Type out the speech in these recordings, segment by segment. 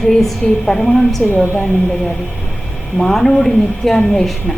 శ్రీ శ్రీ పరమహంస యోగానంద గారి మానవుడి నిత్యాన్వేషణ.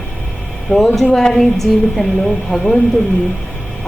రోజువారీ జీవితంలో భగవంతుడిని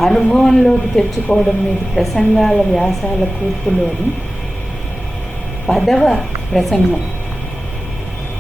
అనుభవంలోకి తెచ్చుకోవడం మీద ప్రసంగాల వ్యాసాల కూర్పులోని పదవ ప్రసంగం.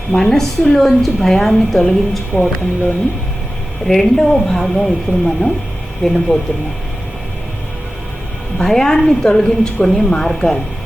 మనస్సులోంచి భయాన్ని తొలగించుకోవటంలోని రెండవ భాగం ఇప్పుడు మనం వినబోతున్నాం. భయాన్ని తొలగించుకునే మార్గాలు.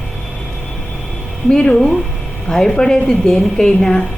మీరు భయపడేది దేనికైనా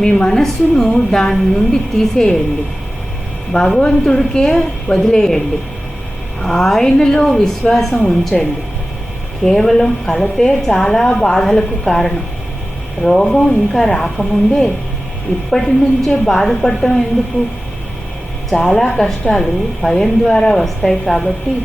మీ మనస్సును దాని నుండి తీసేయండి. భగవంతుడికే వదిలేయండి. ఆయనలో విశ్వాసం ఉంచండి. కేవలం కలతే చాలా బాధలకు కారణం. రోగం ఇంకా రాకముందే ఇప్పటి నుంచే బాధపడటం ఎందుకు? చాలా కష్టాలు భయం ద్వారా వస్తాయి కాబట్టి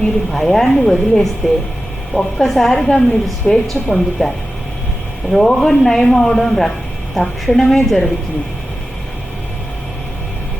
మీరు భయాన్ని వదిలేస్తే ఒక్కసారిగా మీరు స్వేచ్ఛ పొందుతారు. రోగం నయం అవడం తక్షణమే జరుగుతుంది.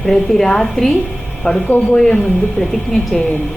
ప్రతి రాత్రి పడుకోబోయే ముందు ప్రతిజ్ఞ చేయండి.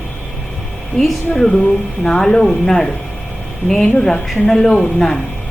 ఈశ్వరుడు నాలో ఉన్నాడు. నేను రక్షణలో ఉన్నాను.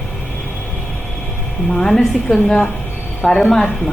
మానసికంగా పరమాత్మ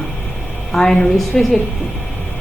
ఆయన విశ్వశక్తి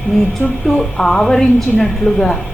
మీ చుట్టూ ఆవరించినట్లుగా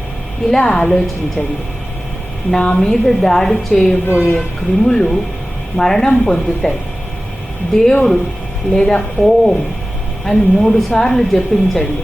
ఇలా ఆలోచించండి. నా మీద దాడి చేయబోయే క్రిములు మరణం పొందుతాయి. దేవుడు లేదా ఓం అని మూడుసార్లు జపించండి.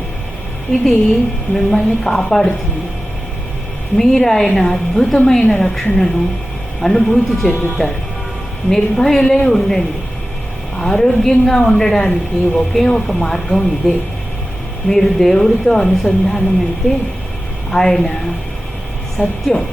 ఇది మిమ్మల్ని కాపాడుతుంది. మీరు ఆయన అద్భుతమైన రక్షణను అనుభూతి చెందుతారు. నిర్భయులై ఉండండి. ఆరోగ్యంగా ఉండడానికి ఒకే ఒక మార్గం ఇదే. మీరు దేవుడితో అనుసంధానం అయితే ఆయన సత్యం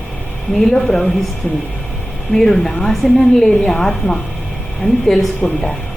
మీలో ప్రవహిస్తుంది. మీరు నాశనం లేని ఆత్మ అని తెలుసుకుంటారు.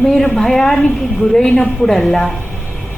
మీరు భయానికి గురైనప్పుడల్లా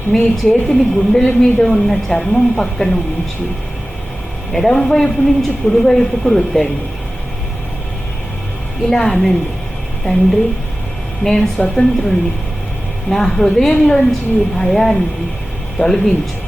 మీ చేతిని గుండెల మీద ఉన్న చర్మం పక్కన ఉంచి ఎడమవైపు నుంచి కుడివైపుకు రుద్దండి. ఇలా అనండి తండ్రి నేను స్వతంత్రుణ్ణి. నా హృదయంలోంచి ఈ భయాన్ని తొలగించు.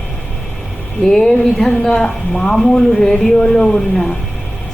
ఏ విధంగా మామూలు రేడియోలో ఉన్న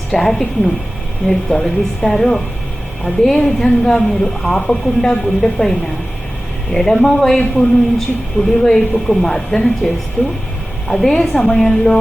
స్టాటిక్ను మీరు తొలగిస్తారో అదే విధంగా మీరు ఆపకుండా గుండెపైన ఎడమవైపు నుంచి కుడివైపుకు మర్దన చేస్తూ అదే సమయంలో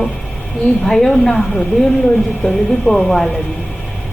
ఈ భయం నా హృదయంలోంచి తొలగిపోవాలని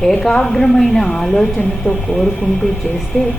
ఏకాగ్రమైన ఆలోచనతో కోరుకుంటూ చేస్తే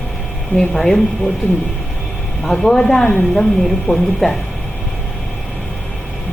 మీ భయం పోతుంది. భగవదానందం మీరు పొందుతారు.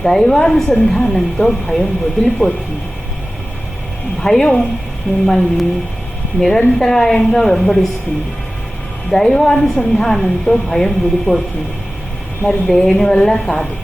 దైవానుసంధానంతో భయం వదిలిపోతుంది. భయం మిమ్మల్ని నిరంతరాయంగా వెంబడిస్తుంది. దైవానుసంధానంతో భయం విడిపోతుంది. మరి దేనివల్ల కాదు?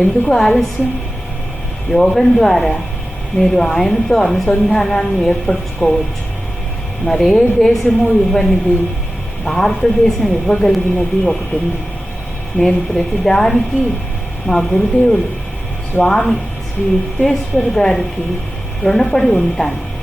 ఎందుకు ఆలస్యం? యోగం ద్వారా మీరు ఆయనతో అనుసంధానాన్ని ఏర్పరచుకోవచ్చు. మరే దేశము ఇవ్వనిది భారతదేశం ఇవ్వగలిగినది ఒకటి ఉంది నేను ప్రతిదానికి మా గురుదేవులు స్వామి శ్రీ యుక్తేశ్వర్ గారికి రుణపడి ఉంటాను.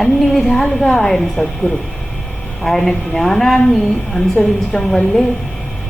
అన్ని విధాలుగా ఆయన సద్గురు. ఆయన జ్ఞానాన్ని అనుసరించడం వల్లే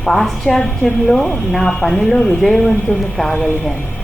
పాశ్చాత్యంలో నా పనిలో విజయవంతుని కాగలిగాను.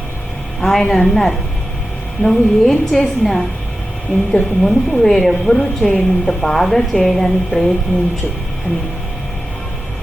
ఆయన అన్నారు నువ్వు ఏం చేసినా ఇంతకు మునుపు వేరెవ్వరూ చేయనంత బాగా చేయడానికి ప్రయత్నించు అని.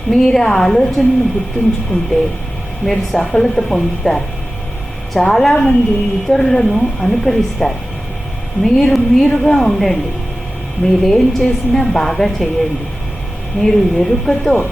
మీరు ఆ ఆలోచనను గుర్తుంచుకుంటే మీరు సఫలత పొందుతారు. చాలామంది ఇతరులను అనుకరిస్తారు. మీరు మీరుగా ఉండండి. మీరేం చేసినా బాగా చేయండి. మీరు ఎరుకతో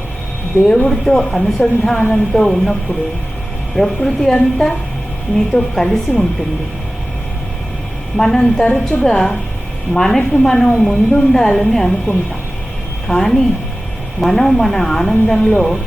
దేవుడితో అనుసంధానంతో ఉన్నప్పుడు ప్రకృతి అంతా మీతో కలిసి ఉంటుంది. మనం తరచుగా మనకి మనం ముందుండాలని అనుకుంటాం. కానీ మనం మన ఆనందంలో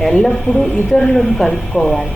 ఎల్లప్పుడూ ఇతరులను కలుపుకోవాలి.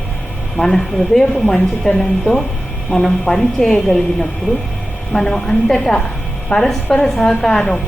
మన హృదయపు మంచితనంతో మనం పని చేయగలిగినప్పుడు మనం అంతటా పరస్పర సహకారం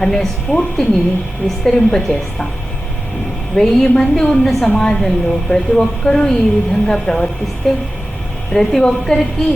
అనే స్ఫూర్తిని విస్తరింపచేస్తాం. వెయ్యి మంది ఉన్న సమాజంలో ప్రతి ఒక్కరూ ఈ విధంగా ప్రవర్తిస్తే ప్రతి ఒక్కరికి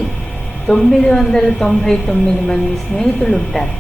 తొమ్మిది వందల తొంభై తొమ్మిది మంది స్నేహితులు ఉంటారు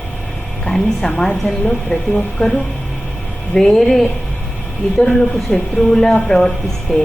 కానీ సమాజంలో ప్రతి ఒక్కరూ వేరే ఇతరులకు శత్రువులా ప్రవర్తిస్తే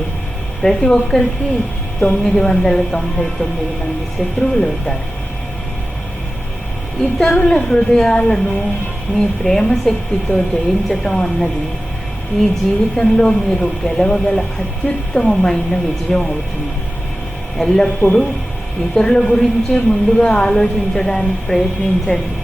ప్రతి ఒక్కరికి తొమ్మిది వందల తొంభై తొమ్మిది మంది శత్రువులు అవుతారు ఇతరుల హృదయాలను మీ ప్రేమ శక్తితో జయించటం అన్నది ఈ జీవితంలో మీరు గెలవగల అత్యుత్తమమైన విజయం అవుతుంది. ఎల్లప్పుడూ ఇతరుల గురించే ముందుగా ఆలోచించడానికి ప్రయత్నించండి.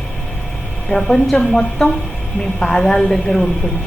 ప్రపంచం మొత్తం మీ పాదాల దగ్గర ఉంటుంది.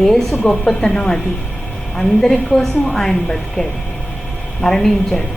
ఏసు గొప్పతనం అది. అందరి కోసం ఆయన బతికాడు మరణించాడు.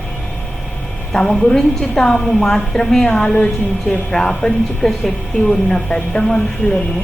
తమ గురించి తాము మాత్రమే ఆలోచించే ప్రాపంచిక శక్తి ఉన్న పెద్ద మనుషులను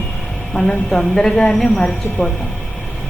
మనం తొందరగానే మర్చిపోతాం.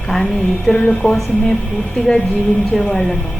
కానీ ఇతరుల కోసమే పూర్తిగా జీవించే వాళ్ళను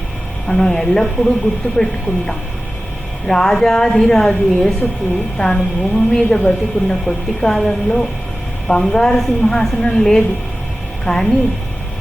మనం ఎల్లప్పుడూ గుర్తుపెట్టుకుంటాం. రాజాధిరాజు యేసుకు తాను భూమి మీద బతికున్న కొద్ది కాలంలో బంగారు సింహాసనం లేదు. కానీ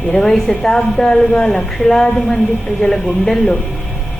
ఇరవై శతాబ్దాలుగా లక్షలాది మంది ప్రజల గుండెల్లో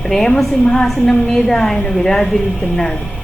ప్రేమ సింహాసనం మీద ఆయన విరాజిల్లుతున్నాడు.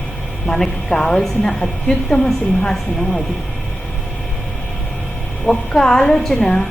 మనకి కావలసిన అత్యుత్తమ సింహాసనం అది. ఒక్క ఆలోచన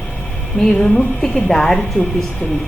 మీ విముక్తికి దారి చూపిస్తుంది.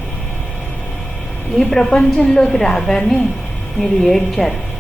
ఈ ప్రపంచంలోకి రాగానే మీరు ఏడ్చారు.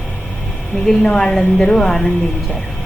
మిగిలిన వాళ్ళందరూ ఆనందించారు.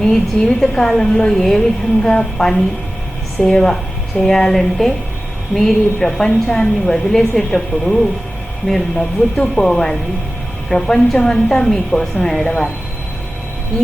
మీ జీవితకాలంలో ఏ విధంగా పని సేవ చేయాలంటే మీరు ఈ ప్రపంచాన్ని వదిలేసేటప్పుడు మీరు నవ్వుతూ పోవాలి. ప్రపంచమంతా మీకోసం ఏడవాలి.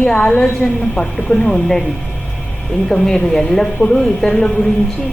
ఈ ఆలోచనను పట్టుకుని ఉండండి. ఇంకా మీరు ఎల్లప్పుడూ ఇతరుల గురించి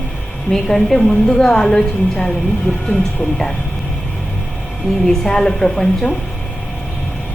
మీకంటే ముందుగా ఆలోచించాలని గుర్తుంచుకుంటారు. ఈ విశాల ప్రపంచం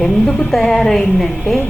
ఎందుకు తయారైందంటే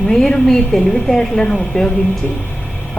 మీరు మీ తెలివితేటలను ఉపయోగించి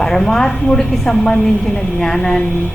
పరమాత్ముడికి సంబంధించిన జ్ఞానాన్ని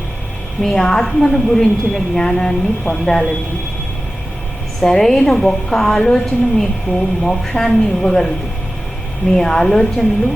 మీ ఆత్మను గురించిన జ్ఞానాన్ని పొందాలని. సరైన ఒక్క ఆలోచన మీకు మోక్షాన్ని ఇవ్వగలదు. మీ ఆలోచనలు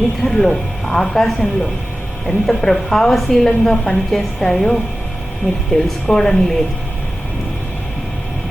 ఈథర్లో ఆకాశంలో ఎంత ప్రభావశీలంగా పనిచేస్తాయో మీరు తెలుసుకోవడం లేదు.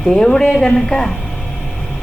దేవుడే గనక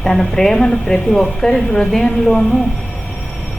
తన ప్రేమను ప్రతి ఒక్కరి హృదయంలోనూ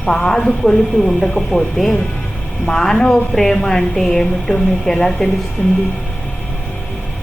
పాదు కొలిపి ఉండకపోతే మానవ ప్రేమ అంటే ఏమిటో మీకు ఎలా తెలుస్తుంది?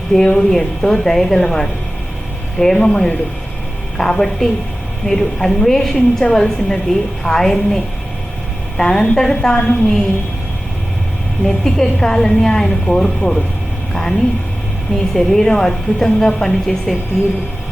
దేవుడు ఎంతో దయగలవాడు ప్రేమమయుడు. కాబట్టి మీరు అన్వేషించవలసినది ఆయన్నే. తనంతట తాను మీ నెత్తికెక్కాలని ఆయన కోరుకోడు. కానీ మీ శరీరం అద్భుతంగా పనిచేసే తీరు.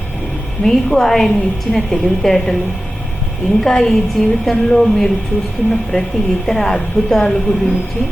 మీకు ఆయన ఇచ్చిన తెలివితేటలు ఇంకా ఈ జీవితంలో మీరు చూస్తున్న ప్రతి ఇతర అద్భుతాల గురించి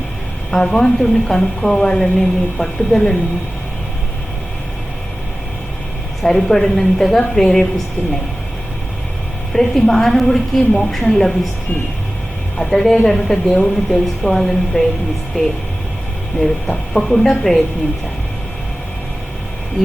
భగవంతుడిని కనుక్కోవాలనే మీ పట్టుదలను సరిపడినంతగా ప్రేరేపిస్తున్నాయి. ప్రతి మానవుడికి మోక్షం లభిస్తుంది. అతడే గనుక దేవుణ్ణి తెలుసుకోవాలని ప్రయత్నిస్తే మీరు తప్పకుండా ప్రయత్నించాలి.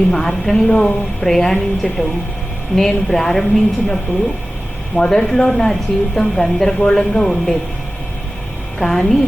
ఈ మార్గంలో ప్రయాణించటం నేను ప్రారంభించినప్పుడు మొదట్లో నా జీవితం గందరగోళంగా ఉండేది. కానీ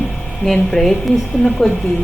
నేను ప్రయత్నిస్తున్న కొద్దీ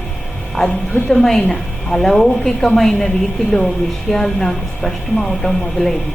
అద్భుతమైన అలౌకికమైన రీతిలో విషయాలు నాకు స్పష్టమవటం మొదలైంది.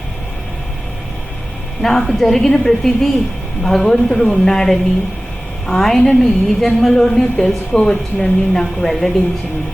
నాకు జరిగిన ప్రతిదీ భగవంతుడు ఉన్నాడని ఆయనను ఈ జన్మలోనే తెలుసుకోవచ్చునని నాకు వెల్లడించింది.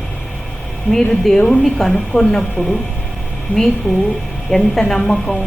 మీరు దేవుణ్ణి కనుక్కున్నప్పుడు మీకు ఎంత నమ్మకం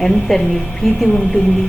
ఎంత నిర్భీతి ఉంటుంది.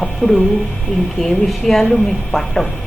అప్పుడు ఇంకే విషయాలు మీకు పట్టవు.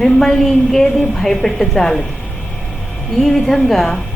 మిమ్మల్ని ఇంకేది భయపెట్టజాలదు. ఈ విధంగా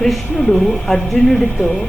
కృష్ణుడు అర్జునుడితో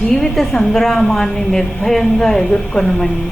జీవిత సంగ్రామాన్ని నిర్భయంగా ఎదుర్కొనమని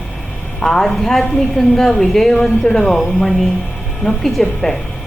ఆధ్యాత్మికంగా విజయవంతుడవమని నొక్కి చెప్పాడు.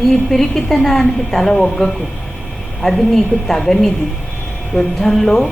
ఈ పిరికితనానికి తల ఒగ్గకు. అది నీకు తగనిది. యుద్ధంలో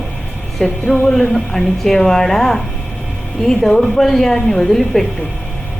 శత్రువులను అణిచేవాడా? ఈ దౌర్బల్యాన్ని వదిలిపెట్టు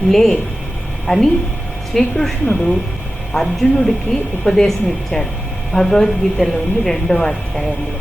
లే అని శ్రీకృష్ణుడు అర్జునుడికి ఉపదేశం ఇచ్చాడు భగవద్గీతలోని రెండవ అధ్యాయంలో.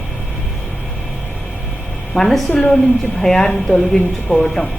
మనస్సులో నుంచి భయాన్ని తొలగించుకోవటం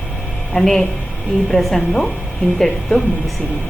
అనే ఈ ప్రసంగం ఇంతటితో ముగిసింది.